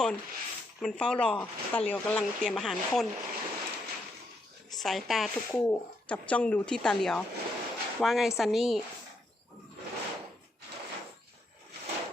คน มันเฝ้ารอตาเหลียวกำลังเตรียมอาหารคน สายตาทุกคู่จับจ้องดูที่ตาเหลียว ว่าไงซันนี่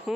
หึ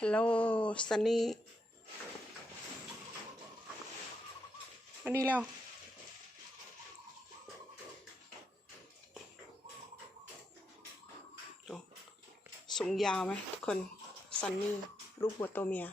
ฮัลโหลซันนี่มานี่แล้ว สูงยาวไหมทุกคนซันนี่ลูกวัวตัวเมีย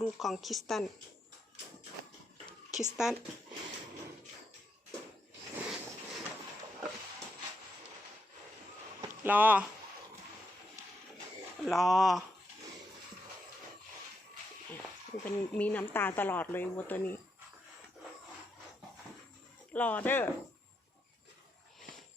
ลูกของคริสตันคริสตัน รอ รอมันเป็นมีน้ำตาตลอดเลยวัวตัวนี้ รอเด้อ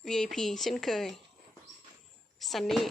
VIP เช่นเคยซันนี่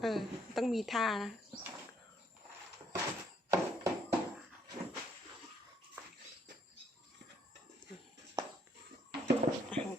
เออ ต้องมีท่านะ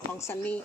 ของซันนี่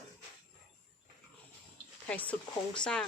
ใส่สุดโครงสร้าง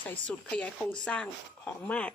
ใส่สุดขยายโครงสร้างของมาก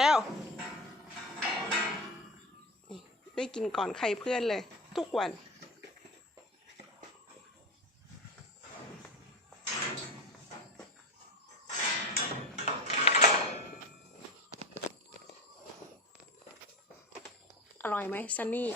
แล้วได้กินก่อนใครเพื่อนเลย ทุกวัน อร่อยไหมซันนี่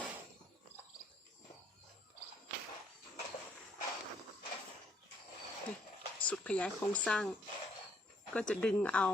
สุดขยายโครงสร้าง ก็จะดึงเอา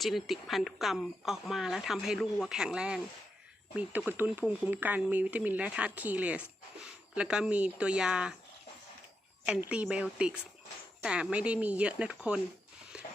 จีเนติกพันธุกรรมออกมาแล้วทำให้ลูกวัวแข็งแรง มีตัวกระตุ้นภูมิคุ้มกัน มีวิตามินและธาตุคีเลส แล้วก็มีตัวยาแอนติไบโอติกส์แต่ไม่ได้มีเยอะนะทุกคน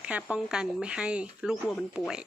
แค่ป้องกันไม่ให้ลูกวัวมันป่วย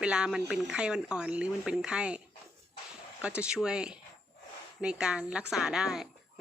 เวลามันเป็นไข้อ่อนๆหรือมันเป็นไข้ ก็จะช่วยในการรักษาได้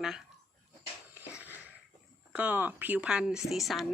นะ ก็ผิวพรรณสีสัน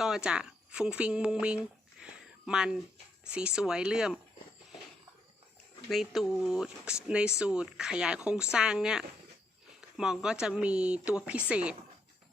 ก็จะฟุ้งฟิงมุงมิง มันสีสวยเลื่อม ในตูดในสูตรขยายโครงสร้างเนี่ยมองก็จะมีตัวพิเศษ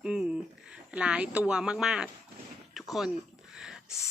อืม หลายตัวมากๆ ทุกคน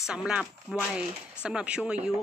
สำหรับวัยสำหรับช่วงอายุ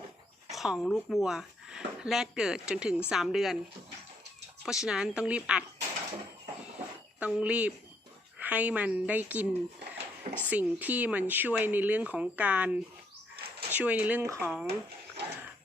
ของลูกวัว แรกเกิดจนถึง 3 เดือน เพราะฉะนั้นต้องรีบอัด ต้องรีบให้มันได้กิน สิ่งที่มันช่วยในเรื่องของการ ช่วยในเรื่องของ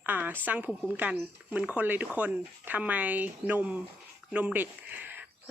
อสร้างภูมิคุ้มกัน เหมือนคนเลยทุกคนทำไมนมนมเด็ก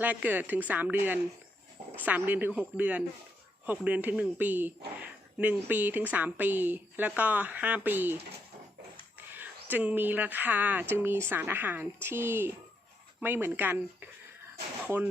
แรกเกิดถึง 3 เดือน 3 เดือนถึง 6 เดือน 6 เดือนถึง 1 ปี 1 ปีถึง 3 ปี แล้วก็ 5 ปี จึงมีราคาจึงมีสารอาหารที่ไม่เหมือนกัน คน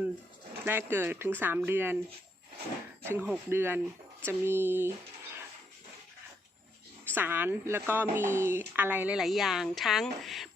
แรกเกิดถึง 3 เดือน ถึง 6 เดือนจะมี สาร แล้วก็มีอะไรหลาย ๆ อย่าง ทั้ง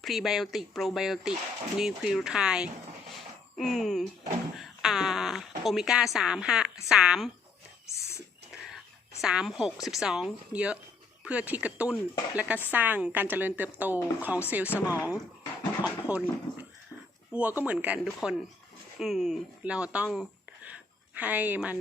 พรีไบโอติกโปรไบโอติกนิวคลีโอไทด์อืมอ่าโอเมก้าสามห้าสามสามหกสิบสองเยอะเพื่อที่กระตุ้นและก็สร้างการเจริญเติบโตของเซลล์สมองของคนวัวก็เหมือนกันทุกคน อืม เราต้องให้มัน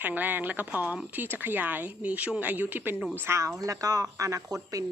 แข็งแรงและก็พร้อมที่จะขยายในช่วงอายุที่เป็นหนุ่มสาว แล้วก็อนาคตเป็น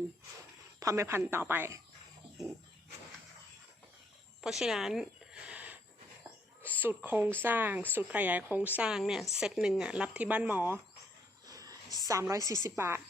พ่อแม่พันธุ์ต่อไป เพราะฉะนั้นสูตรโครงสร้างสูตรขยายโครงสร้างเนี่ยเซตหนึ่งอะรับที่บ้านหมอ 340 บาท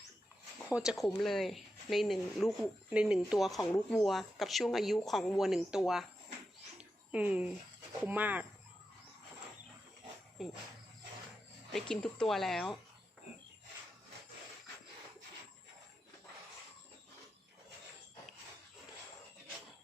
โคตรจะคุ้มเลยในหนึ่งลูกในหนึ่งตัวของลูกวัว กับช่วงอายุของวัวหนึ่งตัว อืม คุ้มมาก ได้กินทุกตัวแล้ว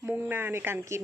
มุ่งหน้าในการกิน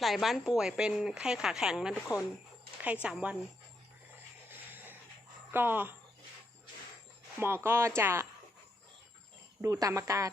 หลายบ้านป่วยเป็นไข้ขาแข็งนะทุกคน ไข้สามวัน ก็ หมอก็จะ ดูตามอาการ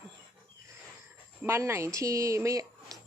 บ้านไหนที่ไม่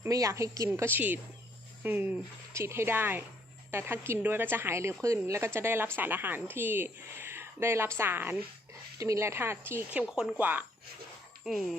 ไม่อยากให้กินก็ฉีด อืม ฉีดให้ได้ แต่ถ้ากินด้วยก็จะหายเร็วขึ้น แล้วก็จะได้รับสารอาหารที่ได้รับสารวิตามินและธาตุที่เข้มข้นกว่า อืม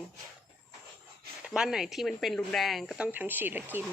บ้านไหนที่มันเป็นรุนแรงก็ต้องทั้งฉีดและกิน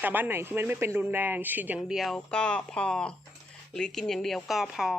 แต่บ้านไหนที่มันไม่เป็นรุนแรงฉีดอย่างเดียวก็พอ หรือกินอย่างเดียวก็พอ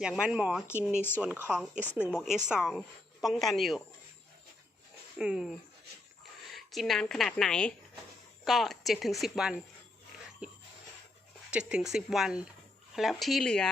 อย่างบ้านหมอกินในส่วนของ S1 บวก S2 ป้องกันอยู่ อืม กินนานขนาดไหน ก็เจ็ดถึงสิบวันเจ็ดถึงสิบวัน แล้วที่เหลือ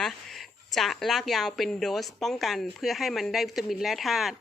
จะลากยาวเป็นโดสป้องกันเพื่อให้มันได้วิตามินและธาตุ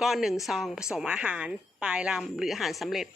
ก็หนึ่งซองผสมอาหารปลายลำหรืออาหารสำเร็จ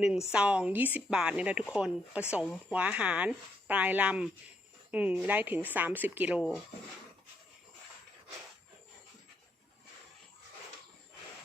หนึ่งซองยี่สิบบาทเนี่ยนะทุกคนผสมหัวอาหารปลายลำอืมได้ถึงสามสิบกิโล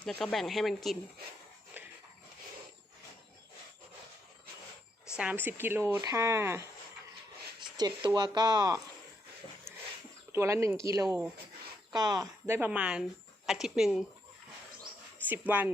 แล้วก็แบ่งให้มันกินสามสิบกิโลถ้าเจ็ดตัวก็ ตัวละหนึ่งกิโล ก็ได้ประมาณอาทิตย์หนึ่งสิบวัน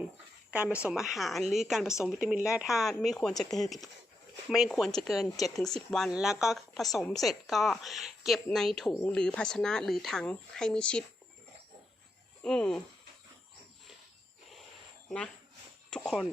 การผสมอาหารหรือการผสมวิตามินแร่ธาตุไม่ควรจะเกินไม่ควรจะเกินเจ็ดถึงสิบวัน แล้วก็ผสมเสร็จก็เก็บในถุงหรือภาชนะหรือถังให้มิชิด อืม นะ ทุกคน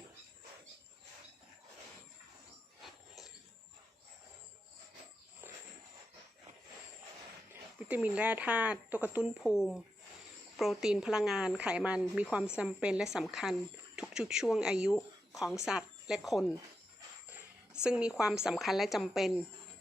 วิตามินแร่ธาตุตัวกระตุ้นภูมิ โปรตีนพลังงานไขมันมีความจำเป็นและสำคัญทุกช่วงอายุของสัตว์และคน ซึ่งมีความสำคัญและจำเป็น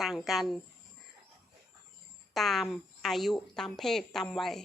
ต่างกัน ตามอายุตามเพศตามวัย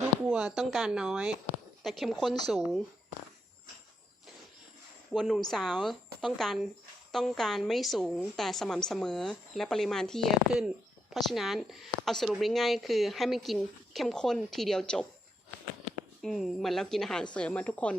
ลูกวัวต้องการน้อย แต่เข้มข้นสูง วัวหนุ่มสาวต้องการต้องการไม่สูงแต่สม่ำเสมอและปริมาณที่เยอะขึ้น เพราะฉะนั้นเอาสรุปง่ายๆคือให้มันกินเข้มข้นทีเดียวจบ อืมเหมือนเรากินอาหารเสริมมาทุกคน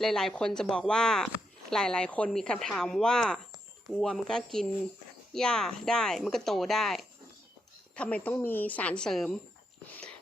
หลายๆ คนจะบอกว่าหลายๆ คนมีคำถามว่าวัวมันก็กินหญ้าได้มันก็โตได้ทำไมต้องมีสารเสริม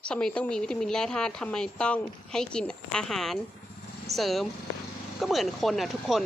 ทำไมต้องมีวิตามินแร่ธาตุทำไมต้องให้กินอาหารเสริม ก็เหมือนคนน่ะทุกคน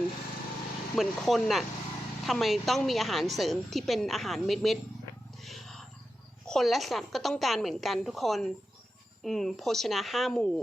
เหมือนคนน่ะทำไมต้องมีอาหารเสริมที่เป็นอาหารเม็ดเม็ดๆคนและสัตว์ก็ต้องการเหมือนกันทุกคน อืมโภชนาห้าหมู่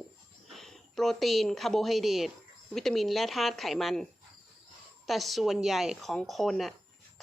โปรตีนคาร์โบไฮเดรตวิตามินและธาตุไขมัน แต่ส่วนใหญ่ของคนน่ะ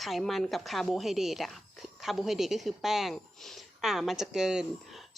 ไขมันกับคาร์โบไฮเดรตอะคาร์โบไฮเดรตก็คือแป้ง อ่ามันจะเกิน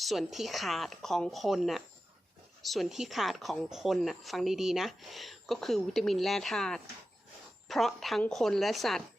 ส่วนที่ขาดของคนน่ะส่วนที่ขาดของคนน่ะฟังดีๆนะ ก็คือวิตามินแร่ธาตุเพราะทั้งคนและสัตว์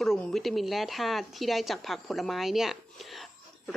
กลุ่มวิตามินแร่ธาตุที่ได้จากผักผลไม้เนี่ย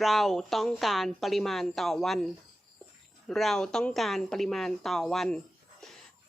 เราต้องการปริมาณต่อวัน เราต้องการปริมาณต่อวัน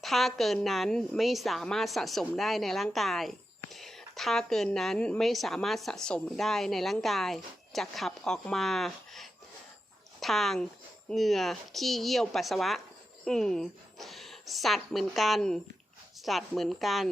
ถ้าเกินนั้นไม่สามารถสะสมได้ในร่างกาย ถ้าเกินนั้นไม่สามารถสะสมได้ในร่างกาย จะขับออกมา ทางเหงื่อขี้เยี่ยวปัสสาวะ อืม สัตว์เหมือนกัน สัตว์เหมือนกัน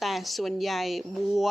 แต่ส่วนใหญ่วัว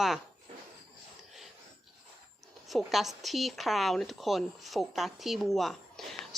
โฟกัสที่คราวนะทุกคน โฟกัสที่วัว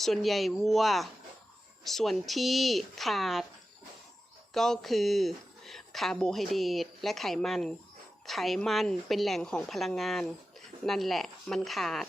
ส่วนใหญ่วัว ส่วนที่ขาด ก็คือคาร์โบไฮเดรตและไขมัน ไขมันเป็นแหล่งของพลังงาน นั่นแหละมันขาด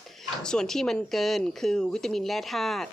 ส่วนที่มันเกินคือวิตามินแร่ธาตุ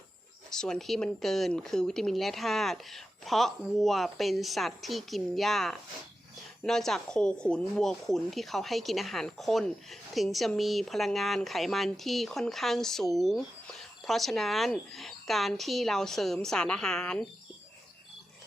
ส่วนที่มันเกินคือวิตามินแร่ธาตุเพราะวัวเป็นสัตว์ที่กินหญ้านอกจากโคขุนวัวขุนที่เขาให้กินอาหารข้น ถึงจะมีพลังงานไขมันที่ค่อนข้างสูง เพราะฉะนั้นการที่เราเสริมสารอาหาร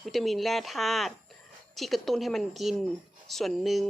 วิตามินแร่ธาตุที่กระตุ้นให้มันกินส่วนหนึ่ง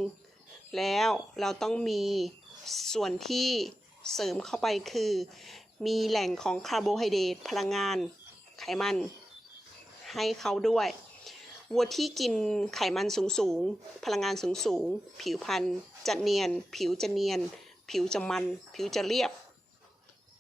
แล้วเราต้องมี ส่วนที่เสริมเข้าไปคือ มีแหล่งของคาร์โบไฮเดรตพลังงานไขมัน ให้เขาด้วย วัวที่กินไขมันสูงสูงพลังงานสูงสูงผิวพรรณจะเนียน ผิวจะเนียน ผิวจะมัน ผิวจะเรียบ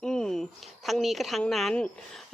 อืมทั้งนี้ก็ทั้งนั้น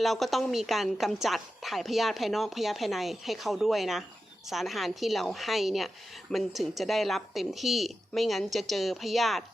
เราก็ต้องมีการกำจัดถ่ายพยาธิภายนอกพยาธิภายในให้เขาด้วยนะสารอาหารที่เราให้เนี่ย มันถึงจะได้รับเต็มที่ไม่งั้นจะเจอพยาธิ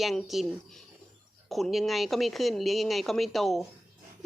ย่งกิน ขุนยังไงก็ไม่ขึ้น เลี้ยงยังไงก็ไม่โต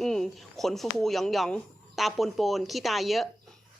อืมขนฟูๆหยองๆตาปนๆขี้ตาเยอะ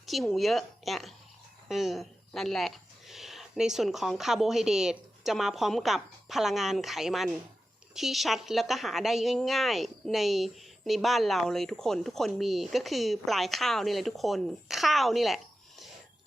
ขี้หูเยอะเนี่ยเออนั่นแหละ ในส่วนของคาร์โบไฮเดรตจะมาพร้อมกับพลังงานไขมัน ที่ชัดแล้วก็หาได้ง่าย ๆในในบ้านเราเลยทุกคนทุกคนมีก็คือปลายข้าวนี่แหละทุกคนข้าวนี่แหละ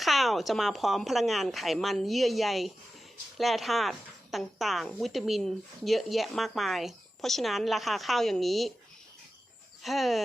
ข้าวจะมาพร้อมพลังงานไขมันเยื่อใยแร่ธาตุ ต่างๆ วิตามินเยอะแยะมากมาย เพราะฉะนั้นราคาข้าวอย่างนี้เฮ้อ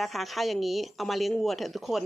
ราคาข้าวอย่างนี้ เอามาเลี้ยงวัวเถอะทุกคน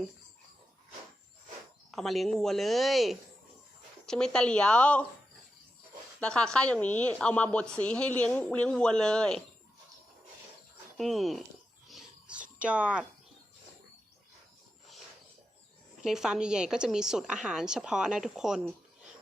เอามาเลี้ยงวัวเลยจะไม่ตะเหลียว ราคาข้าวอย่างนี้ เอามาบดสีให้เลี้ยงเลี้ยงวัวเลย อืม สุดยอด ในฟาร์มใหญ่ๆก็จะมีสูตรอาหารเฉพาะนะทุกคน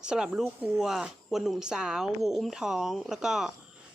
สำหรับลูกวัว วัวหนุ่มสาว วัวอุ้มท้อง แล้วก็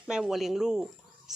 แม่วัวเลี้ยงลูก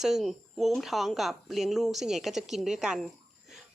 ซึ่งวัวอุ้มท้องกับเลี้ยงลูกส่วนใหญ่ก็จะกินด้วยกัน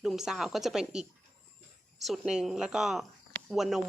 หนุ่มสาวก็จะเป็นอีกสูตรหนึ่งแล้วก็วัวนม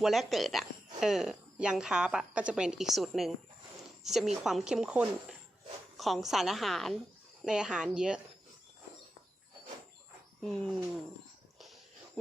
วัวแรกเกิดอะ่ะ เออ ยังคาร์บอะ่ะก็จะเป็นอีกสูตรหนึ่งจะมีความเข้มข้นของสารอาหารในอาหารเยอะ อืม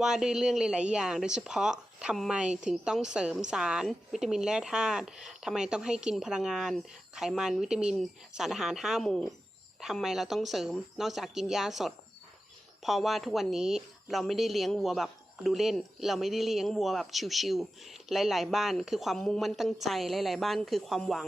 ว่าด้วยเรื่องหลาย ๆ อย่าง โดยเฉพาะ ทำไมถึงต้องเสริมสารวิตามินแร่ธาตุทำไมต้องให้กินพลังงาน ไขมันวิตามิน สารอาหารห้าหมู่ทำไมเราต้องเสริมนอกจากกินหญ้าสด เพราะว่าทุกวันนี้เราไม่ได้เลี้ยงวัวแบบดูเล่น เราไม่ได้เลี้ยงวัวแบบชิวๆหลาย ๆ บ้านคือความมุ่งมั่นตั้งใจหลาย ๆ บ้านคือความหวัง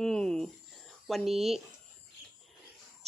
อืม วันนี้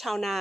ชาวนา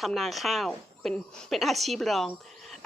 ทำนาข้าวเป็นเป็นอาชีพรอง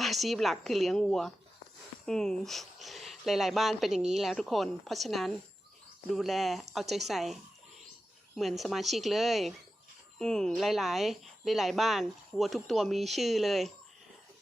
อาชีพหลักคือเลี้ยงวัว อืม หลาย ๆ บ้านเป็นอย่างนี้แล้วทุกคน เพราะฉะนั้นดูแลเอาใจใส่ เหมือนสมาชิกเลย อืม หลาย ๆ หลาย ๆ บ้าน วัวทุกตัวมีชื่อเลย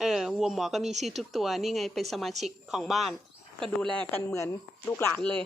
เออ วัวหมอก็มีชื่อทุกตัว นี่ไงเป็นสมาชิกของบ้าน ก็ดูแลกันเหมือนลูกหลานเลย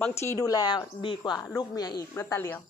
บางทีดูแลดีกว่า ลูกเมียอีกเมื่อตาเหลียว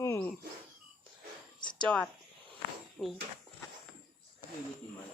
อืม สุดยอดนี่ นี่นี่กินมัน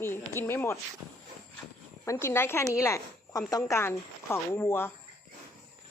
นี่กินไม่หมด มันกินได้แค่นี้แหละ ความต้องการของวัว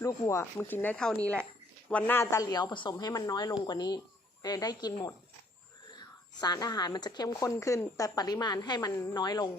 ลูกวัว มันกินได้เท่านี้แหละ วันหน้าตาเหลียวผสมให้มันน้อยลงกว่านี้ได้กินหมด สารอาหารมันจะเข้มข้นขึ้น แต่ปริมาณให้มันน้อยลง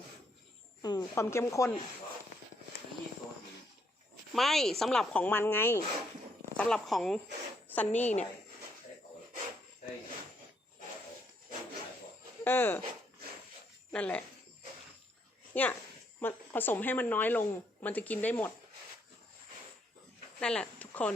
อืมความเข้มข้นนี่โซนไม่สำหรับของมันไงสำหรับของซันนี่เนี่ย ใช่ เออ นั่นแหละ เนี่ยมันผสมให้มันน้อยลง มันจะกินได้หมด นั่นแหละทุกคน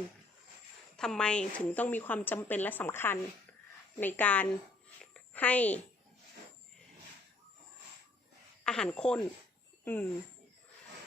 ทำไมถึงต้องมีความจำเป็นและสำคัญในการให้ อาหารข้น อืม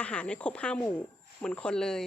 อาหารให้ครบห้าหมู่เหมือนคนเลย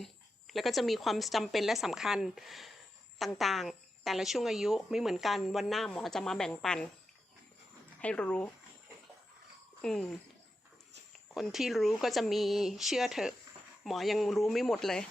แล้วก็จะมีความจำเป็นและสำคัญต่างๆ แต่ละช่วงอายุไม่เหมือนกันวันหน้าหมอจะมาแบ่งปัน ให้รู้ อืม คนที่รู้ก็จะมีเชื่อเถอะ หมอยังรู้ไม่หมดเลย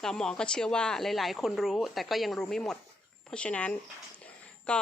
แล้วหมอก็เชื่อว่าหลาย ๆ คนรู้ แต่ก็ยังรู้ไม่หมด เพราะฉะนั้นก็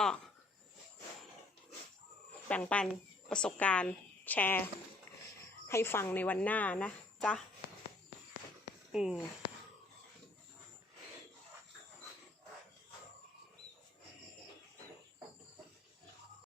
แบ่งปันประสบการณ์แชร์ ให้ฟังในวันหน้านะจ๊ะ อืม